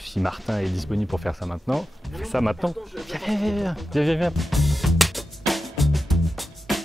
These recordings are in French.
Si Martin est disponible pour faire ça maintenant, fais ça maintenant. Viens, viens, viens, viens, viens.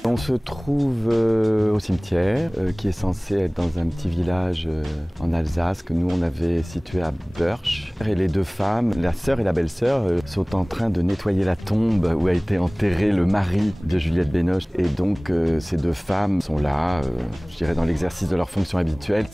On se trouve euh, au cimetière, euh, qui est censé être dans un petit village euh, en Alsace que nous on avait situé à Bursch. Et les deux femmes, la sœur et la belle-sœur, sont en train de nettoyer la tombe où a été enterré le mari de Juliette Binoche. Et donc ces deux femmes sont là, je dirais dans l'exercice de leur fonction habituelle.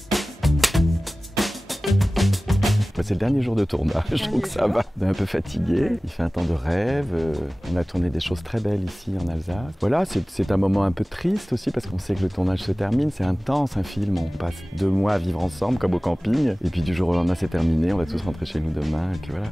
C'est le dernier jour de tournage, donc ça va. On est un peu fatigué, il fait un temps de rêve. euh, On a tourné des choses très belles ici en Alsace. Voilà, c'est c'est un moment un peu triste aussi parce qu'on sait que le tournage se termine. C'est intense un film, on passe deux mois à vivre ensemble comme au camping. Et puis du jour au lendemain c'est terminé, on va tous rentrer chez nous demain. Et puis voilà.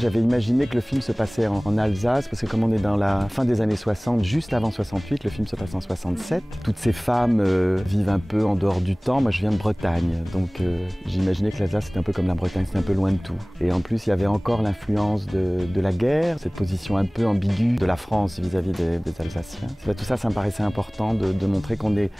J'avais imaginé que le film se passait en, Alsace, parce que comme on est dans la fin des années 60, juste avant 68, le film se passe en 67. Toutes ces femmes euh, vivent un peu en dehors du temps. Moi, je viens de Bretagne, donc euh, j'imaginais que l'Alsace c'était un peu comme la Bretagne, c'était un peu loin de tout. Et en plus, il y avait encore l'influence de, la guerre, cette position un peu ambiguë de la France vis-à-vis des, Alsaciens. Tout ça, ça me paraissait important de, de montrer qu'on est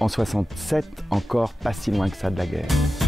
en 67 encore pas si loin que ça de la guerre.